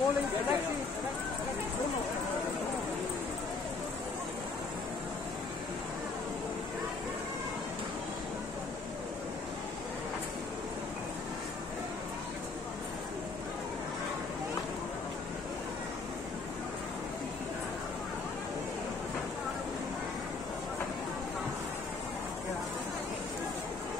polling election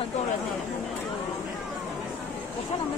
很多。人呢。我看他们。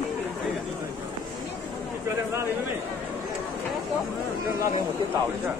不要这样拉铃，妹妹。这样拉铃我就倒一下。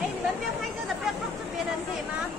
哎，你们不要拍这的，不要控制别人，可以吗？